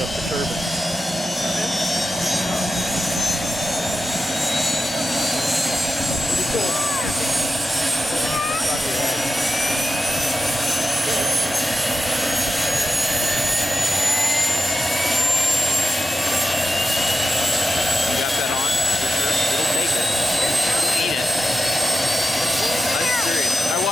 up the turbine.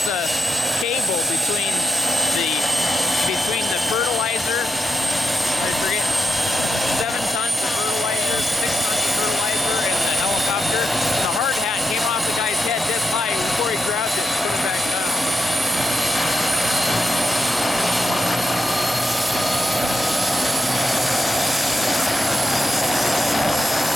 Was a cable between